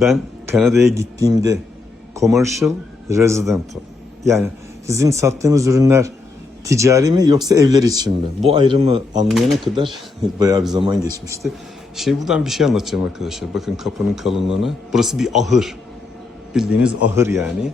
Ben Kanada'ya gittiğimde commercial, residential. Yani sizin sattığınız ürünler ticari mi yoksa evler için mi? Bu ayrımı anlayana kadar bayağı bir zaman geçmişti. Şimdi buradan bir şey anlatacağım arkadaşlar. Bakın kapının kalınlığını. Burası bir ahır. Bildiğiniz ahır yani.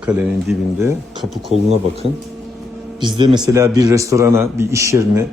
Kalenin dibinde. Kapı koluna bakın. Bizde mesela bir restorana, bir iş yerine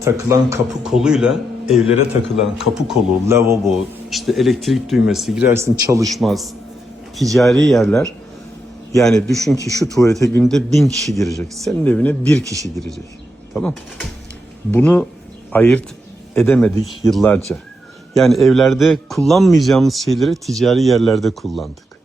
takılan kapı koluyla evlere takılan kapı kolu, lavabo, işte elektrik düğmesi girersin çalışmaz. Ticari yerler. Yani düşün ki şu tuvalete günde bin kişi girecek. Senin evine bir kişi girecek. Tamam. Bunu ayırt edemedik yıllarca. Yani evlerde kullanmayacağımız şeyleri ticari yerlerde kullandık.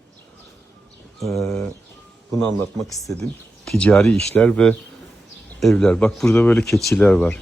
Ee, bunu anlatmak istedim. Ticari işler ve evler. Bak burada böyle keçiler var.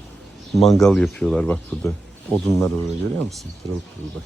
Mangal yapıyorlar bak burada. Odunlar öyle görüyor musun? Pırıl pırıl bak.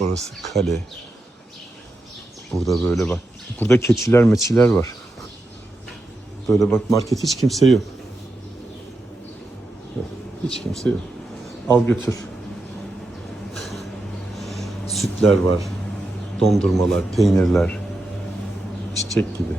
Orası kale. Burada böyle bak. Burada keçiler meçiler var. Böyle bak market hiç kimse yok. Yok, Hiç kimse yok. Al götür. Sütler var. Dondurmalar, peynirler. Çiçek gibi.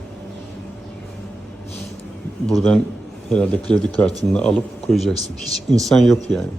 Buradan herhalde kredi kartını alıp koyacaksın. Hiç insan yok yani.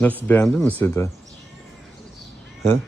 Nasıl beğendin mi Seda? He?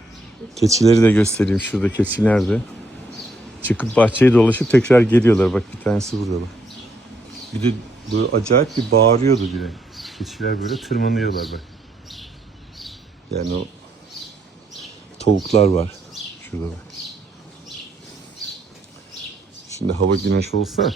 Keçileri de göstereyim. Şurada keçi nerede? Çıkıp bahçeyi dolaşıp tekrar geliyorlar. Bak bir tanesi burada bak. Bir de böyle acayip bir bağırıyordu bile. Keçiler böyle tırmanıyorlar bak. Yani o tavuklar var. Şurada bak. Şimdi hava güneş olsa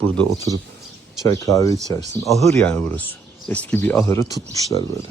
burada oturup çay kahve içersin. Ahır yani burası. Eski bir ahırı tutmuşlar böyle.